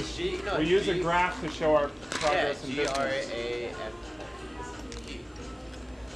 It's G. No, We it's use a G- graph to show our Yeah, progress in G R business. A F.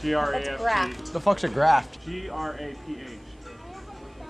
G R A That's graft. The fuck's a graft? T. G R A P H.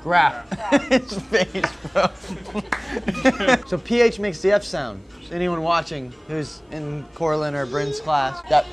Graft. His face, bro. so PH makes the F sound. Anyone watching who's in Corlin or Bryn's class, that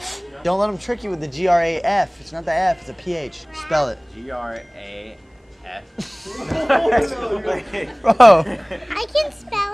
don't let them trick you with the G R A F. It's not the F, it's a PH. Spell it. G R A F. Bro. I can spell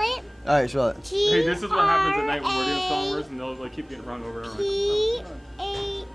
it. right, spell it. G Hey, this is what happens at night when we're doing spelling words and they'll like keep getting wrong over and over. T A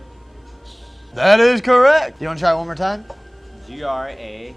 That is correct. You want to try it one more time? G R A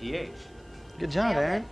P H. Good job, Aaron.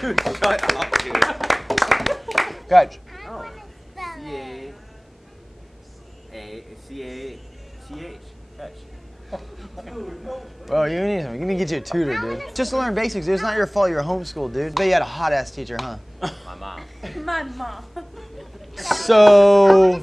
Dude, shut up, dude. Gotcha. I oh. want to spell C it. A A C A C H. Catch. Bro, you need some. You need to get you a tutor, dude. Just to learn basics, dude. It's not your fault you're homeschooled, dude. But you had a hot ass teacher, huh? My mom. My mom. So,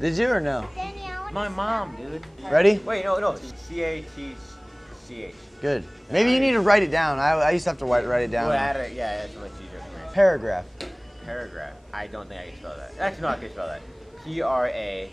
did you or no? Danny, My mom, dude. Ready? Wait, no, no. C A T C H. Good. Maybe you need to write it down. I, I used to have to write, write it down. Well, add it. Yeah, that's much easier for me. Paragraph. Paragraph. I don't think I can spell that. Actually, no, I can spell that. P R A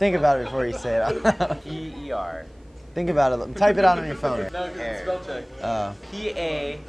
Think about it before you say it. P E R. Think about it. Type it out on your phone. Air. Uh, P A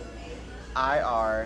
I R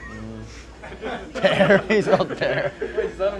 pear. He spelled pear.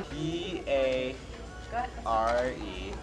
P A R E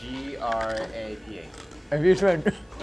G R A P H. Have you tried? I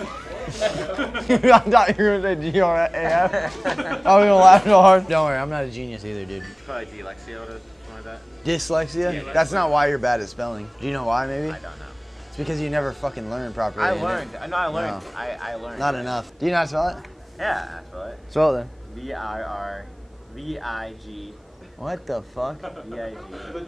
thought you were gonna say G R A F. I was gonna laugh so hard. Don't worry, I'm not a genius either, dude. Probably dyslexia or something like that. Dyslexia? Yeah. That's not why you're bad at spelling. Do you know why, maybe? I don't know. It's because you never fucking learned properly. I it- learned. I I learned. No. I, I learned. Not enough. Do you not spell it? Yeah, I spell it. Spell it then. V I R V I G What the fuck? V I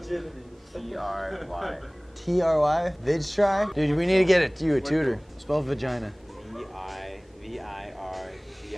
G T R Y. T R Y? Vidge try? Dude, we need to get it, you a tutor. Spell vagina. V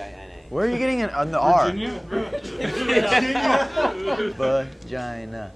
I V I R G I N A. Where are you getting an, on the R? Virginia? Vagina.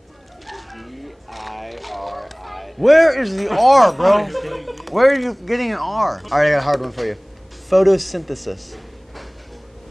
V I R I. Where is the R, bro? Where are you getting an R? All right, I got a hard one for you. Photosynthesis.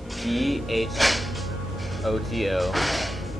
G H O T O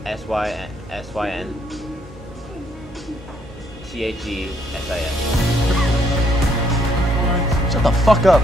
S Y N S Y N T H E S I S. Shut the fuck up.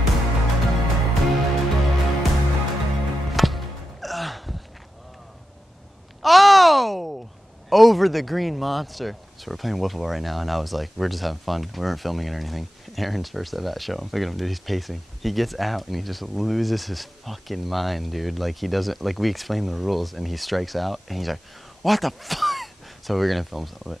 Over the green monster. So we're playing wiffle ball right now, and I was like, we're just having fun. We weren't filming it or anything. Aaron's first at bat show him. Look at him, dude. He's pacing. He gets out and he just loses his fucking mind, dude. Like he doesn't. Like we explain the rules, and he strikes out, and he's like, "What the fuck?" So we're gonna film some of it.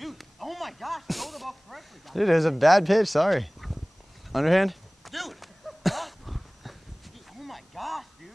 Dude, oh my gosh, throw the ball correctly. Dude, it was a bad pitch. Sorry. Underhand. Dude. Huh? Dude, oh my gosh, dude.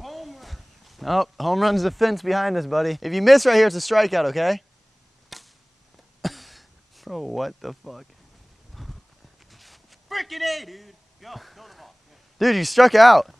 Homer. Oh, home run's the fence behind us, buddy. If you miss right here, it's a strikeout, okay? Bro, what the fuck? Freaking A, dude. Go, throw the ball. Dude, you struck out.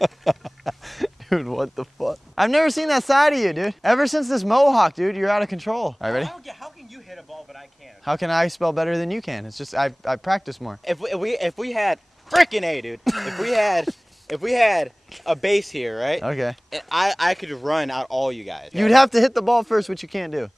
dude, what the fuck? I've never seen that side of you, dude. Ever since this mohawk, dude, you're out of control. All right, ready? I don't get, how can you hit a ball but I can't? How can I spell better than you can? It's just I, I practice more. If we, if we if we had freaking A, dude. If we had if we had a base here, right? Okay. I I could run out all you guys. You'd have to hit the ball first, which you can't do.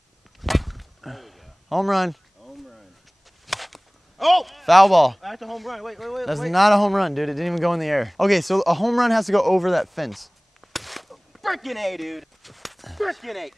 Home run. home run. Oh, Foul ball. that's a home run. Wait, wait, wait. That's wait. not a home run, dude. It didn't even go in the air. Okay, so a home run has to go over that fence. freaking A, dude. Freaking A.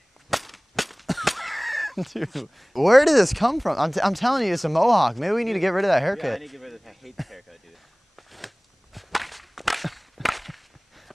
Dude, where did this come from? I'm, t- I'm telling you, it's a mohawk. Maybe we need to get rid of that Yeah, I need to get rid of this. I hate this haircut, dude.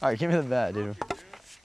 All right, give me the bat, dude.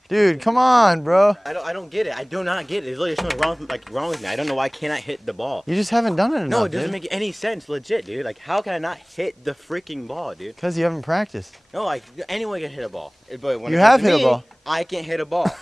Dude, come on, bro. I don't I don't get it. I do not get it. There's literally something wrong like wrong with me. I don't know why I cannot hit the ball. You just haven't done it enough, No, it doesn't dude. make any sense, legit, dude. Like, how can I not hit the freaking ball, dude? Because you haven't practiced. No, like anyone can hit a ball, but when You have hit a ball. I can't hit a ball.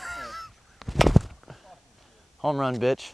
Home run, bitch.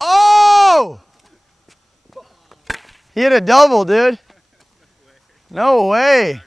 Oh! He hit a double, dude. No way.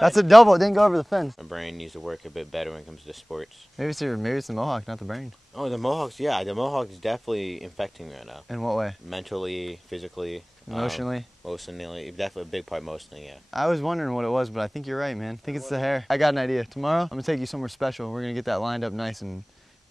That's a double. It didn't go over the fence. My brain needs to work a bit better when it comes to sports. Maybe it's your, maybe it's the mohawk, not the brain. Oh, the Mohawks, yeah, the Mohawk is definitely infecting me right now. In what way? Mentally, physically, um, Emotionally? emotionally, definitely a big part emotionally, yeah. I was wondering what it was, but I think you're right, man. I think it's the hair. I got an idea. Tomorrow, I'm gonna take you somewhere special. We're gonna get that lined up nice and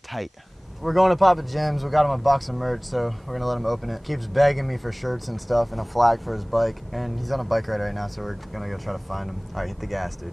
tight. We're going to Papa Jim's. We got him a box of merch, so we're gonna let him open it. Keeps begging me for shirts and stuff and a flag for his bike. And he's on a bike ride right now, so we're gonna go try to find him. All right, hit the gas, dude.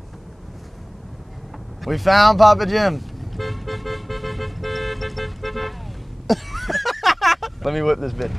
We found Papa Jim. Let me whip this bit.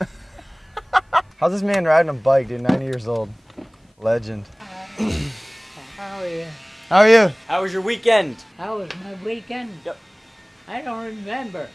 How's this man riding a bike, dude? 90 years old. Legend. How are you? How are you? How was your weekend? How was my weekend? Yep. I don't remember.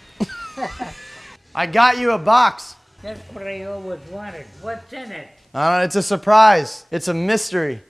I got you a box. That's what I always wanted. What's in it? Uh, it's a surprise. It's a mystery.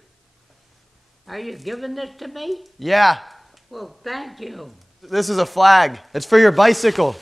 Are you giving this to me? Yeah, Well, thank you. this is a flag. It's for your bicycle.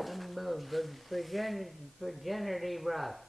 Um, uh, the virginity, virginity rock.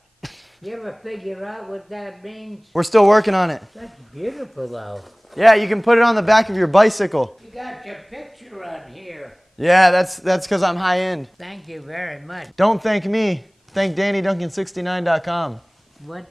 You ever figure out what that means? We're still working on it. That's beautiful, though. Yeah, you can put it on the back of your bicycle. You got your picture on here. Yeah, that's that's because I'm high end. Thank you very much. Don't thank me. Thank DannyDuncan69.com. What?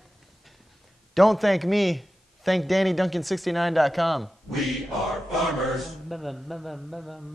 Don't thank me. Thank DannyDuncan69.com. We are farmers.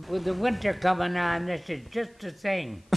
With the winter coming on, this is just the thing.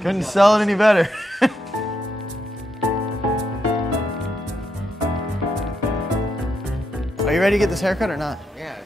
Couldn't sell it any better. Are you ready to get this haircut or not? Yeah,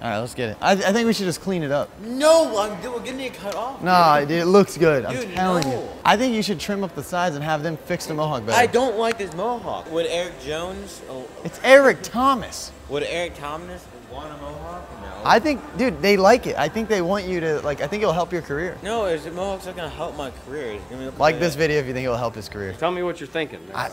All right, let's get it. I, I think we should just clean it up. No, I'm we're getting it cut off. No, dude, it looks good. I'm Dude, telling you. I think you should trim up the sides and have them fix the mohawk better. I don't like this mohawk. Would Eric Jones, oh, It's Eric Thomas. would Eric Thomas want a mohawk? No. I think, dude, they like it. I think they want you to like. I think it'll help your career. no, is the mohawk's not gonna help my career. It's gonna Like this video if you think it'll help his career. Tell me what you're thinking. man. I,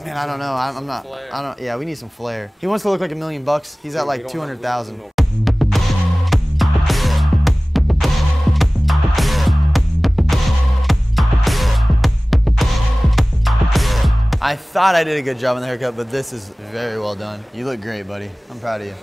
man, I don't know. I'm, I'm not. Flair. I don't. Yeah, we need some flair. He wants to look like a million bucks. He's at like don't two have- hundred we thousand. don't- I thought I did a good job on the haircut, but this is very well done. You look great, buddy. I'm proud of you.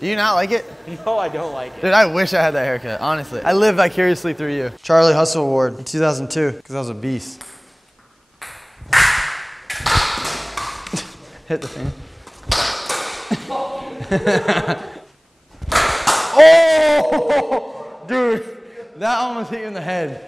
Do you not like it? No, I don't like it. Dude, I wish I had that haircut, honestly. I live vicariously through you. Charlie Hustle Award in 2002, because I was a beast. Hit the fan. oh! Dude, that almost hit you in the head.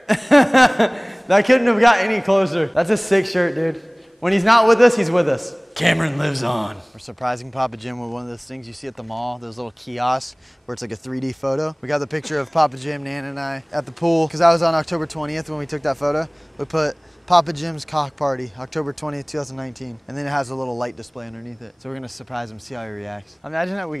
that couldn't have got any closer. That's a sick shirt, dude. When he's not with us, he's with us. Cameron lives on. We're surprising Papa Jim with one of those things you see at the mall, those little kiosks where it's like a 3D photo. We got the picture of Papa Jim, Nan, and I at the pool because I was on October 20th when we took that photo. We put Papa Jim's cock party, October 20th, 2019. And then it has a little light display underneath it. So we're gonna surprise him, see how he reacts. Imagine that we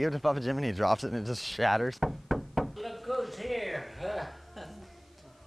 give it to Papa Jim and he drops it and it just shatters. Look who's here.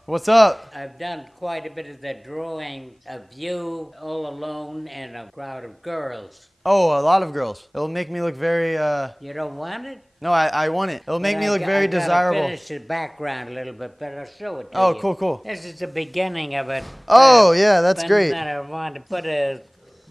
What's up? I've done quite a bit of the drawing of you all alone and a crowd of girls. Oh, a lot of girls. It'll make me look very, uh, You don't want it? no, I, I want it. It'll make me look got- very I desirable. Finish the background a little bit, but I'll show it to Oh, you. cool, cool. This is the beginning of it. Oh, Uh, yeah, that's great. Then I want to put a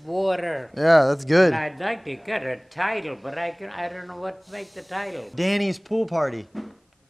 water. Yeah, that's good. And I'd like to get a title, but I can I don't know what to make the title. Danny's pool party.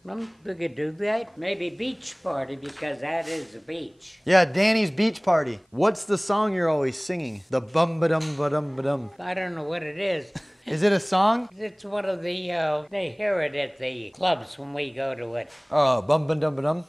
Um, we could do that. Maybe beach party because that is a beach. Yeah, Danny's beach party. What's the song you're always singing? The bum ba dum ba dum ba dum. I don't know what it is. Is it a song? It's one of the uh, they hear it at the clubs when we go to it. Oh, bum ba dum ba dum.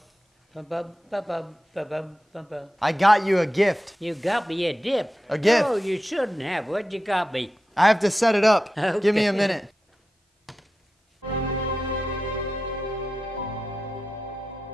I got you a gift. You got me a dip. A gift. No, you shouldn't have. What you got me? I have to set it up. Give me a minute.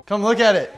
Come look at it.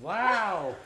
Wow.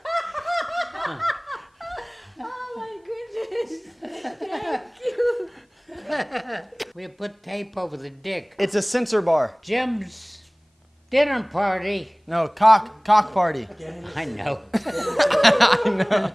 Oh my goodness. Thank you. we put tape over the dick. It's a sensor bar. Jim's dinner party. No, cock cock party. I know.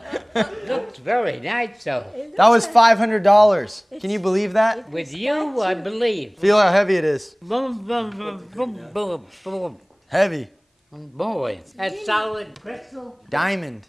Looks very nice though. That was $500. Can you believe that? With you, I believe. Feel how heavy it is. Boom, boom, boom, boom, boom, boom. Heavy. Boy, that's solid crystal. Diamond.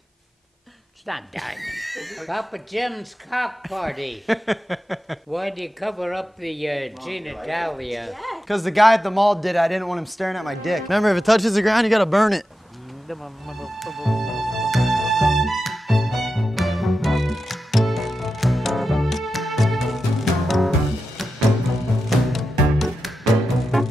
It's not diamond. Papa Jim's cock party. Why do you cover up the uh, genitalia? Because the guy at the mall did it. I didn't want him staring at my dick. Remember, if it touches the ground, you gotta burn it.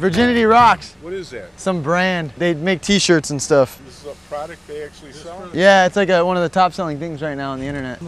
Virginity rocks. What is that? Some brand. They make T-shirts and stuff. This is a product they actually sell? Yeah, it's like a, one of the top selling things right now on the internet.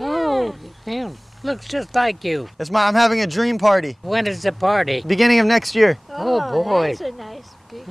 Oh, damn. Looks just like you. It's my. I'm having a dream party. When is the party? Beginning of next year. Oh, boy. That's a nice big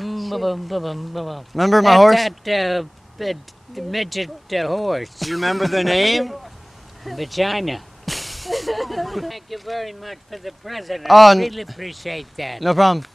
Remember my horse? That uh, uh, midget uh, horse. Do you remember the name? Vagina. Thank you very much for the present. Oh, I n- really appreciate that. No problem.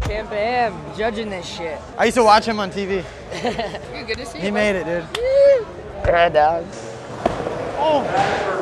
Tampa Am judging this shit. I used to watch him on TV. Good to see He you. made it, dude. Yeah, dog. Oh.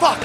Fuck.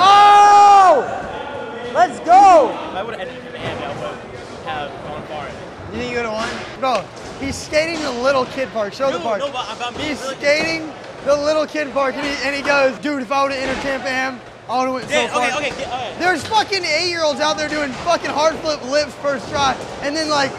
Oh! Let's go! I would have ended the hand. I would have gone far. You think you would have won? Bro, he's skating the little kid park. Show the park. no, but being He's really- skating the little kid park, and he, and he goes, dude, if I would have entered Tampa Am, I would have went so Dan, far. okay, okay, okay. There's fucking eight-year-olds out there doing fucking hard flip lips first try, and then like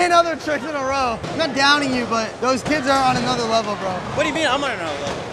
10 other tricks in a row. I'm not downing you, but those kids are on another level, bro. What do you mean? I'm on another level.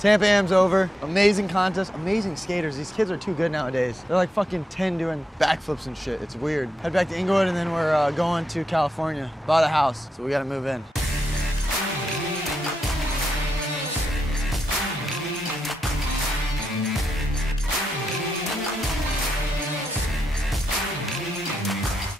Tampa Am's over. Amazing contest, amazing skaters. These kids are too good nowadays. They're like fucking 10 doing backflips and shit. It's weird. Head back to Englewood and then we're uh, going to California. Bought a house, so we gotta move in.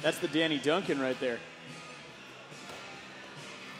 That's the Danny Duncan right there.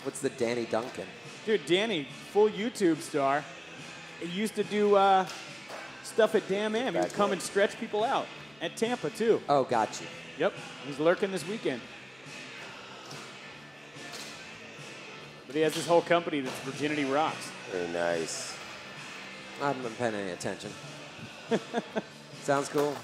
What's the Danny Duncan? Dude, Danny, full YouTube star. He used to do uh, stuff at Damn Am. He would come and stretch people out. At Tampa, too. Oh, got you. Yep, he's lurking this weekend. But he has this whole company that's Virginity Rocks. Very nice. I haven't been paying any attention. Sounds cool.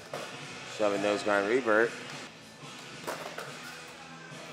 Shoving nose grind revert.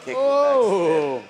Kick Oh!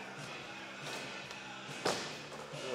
the back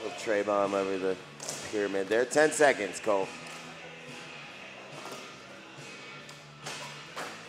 Little tray bomb over the pyramid there. 10 seconds, Cole.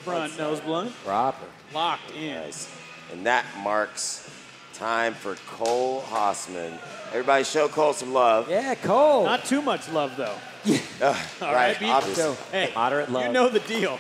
Front nose blunt. Proper. Locked in. Nice. And that marks time for Cole Hossman. Everybody show Cole some love. Yeah, Cole. Not too much love, though. Uh, All right, right, Pete? obviously. So, hey, Moderate love. you know the deal.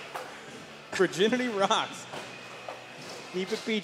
Virginity rocks. Keep it PG.